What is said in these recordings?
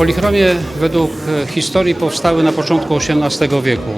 Polichromie według e, historii powstały na początku XVIII wieku.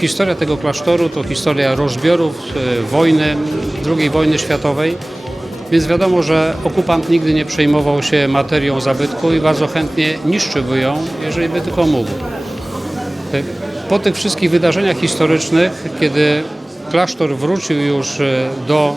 Historia tego klasztoru to historia rozbiorów, e, wojny, II wojny światowej, więc wiadomo, że okupant nigdy nie przejmował się materią zabytku i bardzo chętnie niszczyłby ją, jeżeli by tylko mógł. E, Po tych wszystkich wydarzeniach historycznych, kiedy klasztor wrócił już do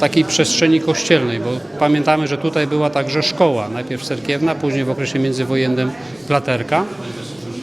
takiej przestrzeni kościelnej, bo pamiętamy, że tutaj była także szkoła, najpierw cerkiewna, później w okresie międzywojennym platerka.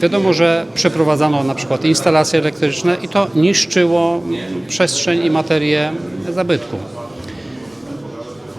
Wiadomo, że przeprowadzano na przykład instalacje elektryczne i to niszczyło przestrzeń i materię zabytku.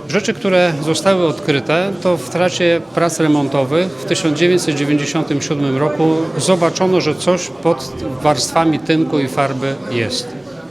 Rzeczy, które zostały odkryte, to w trakcie prac remontowych w 1997 roku zobaczono, że coś pod warstwami tynku i farby jest.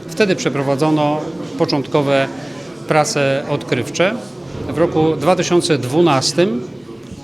Wtedy przeprowadzono początkowe prace odkrywcze. W roku 2012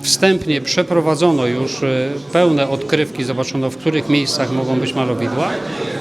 wstępnie przeprowadzono już e, pełne odkrywki, zobaczono w których miejscach mogą być malowidła.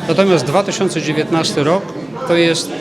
Natomiast 2019 rok to jest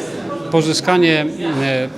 pozyskanie e,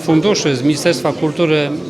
funduszy z Ministerstwa Kultury mm,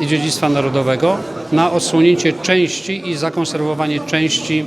i Dziedzictwa Narodowego na odsłonięcie części i zakonserwowanie części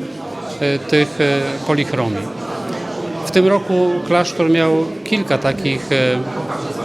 e, tych polichromii. W tym roku klasztor miał kilka takich e,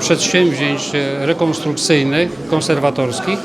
przedsięwzięć e, rekonstrukcyjnych, konserwatorskich,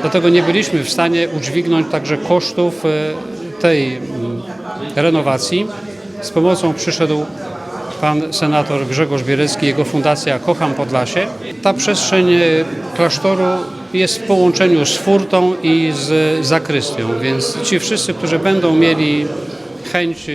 dlatego nie byliśmy w stanie udźwignąć także kosztów e, tej mm, renowacji. Z pomocą przyszedł pan senator Grzegorz Bierecki, jego fundacja Kocham Podlasie. Ta przestrzeń klasztoru jest w połączeniu z furtą i z zakrystią, więc ci wszyscy, którzy będą mieli chęć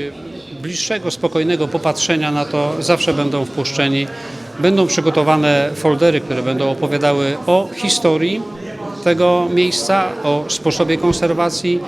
bliższego, spokojnego popatrzenia na to, zawsze będą wpuszczeni. Będą przygotowane foldery, które będą opowiadały o historii tego miejsca, o sposobie konserwacji,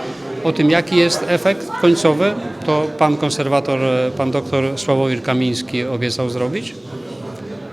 o tym, jaki jest efekt końcowy. To pan konserwator, pan doktor Sławomir Kamiński obiecał zrobić.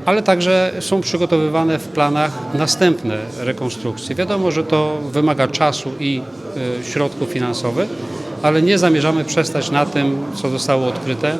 Ale także są przygotowywane w planach następne rekonstrukcje. Wiadomo, że to wymaga czasu i y, środków finansowych, ale nie zamierzamy przestać na tym, co zostało odkryte.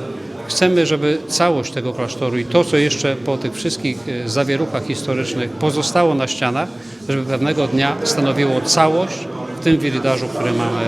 Chcemy, żeby całość tego klasztoru i to, co jeszcze po tych wszystkich y, zawieruchach historycznych pozostało na ścianach, żeby pewnego dnia stanowiło całość w tym wirydarzu, który mamy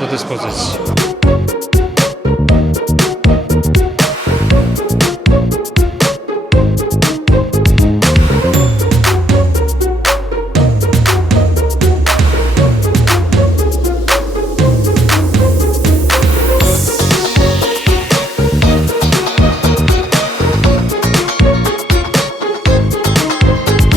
do dyspozycji.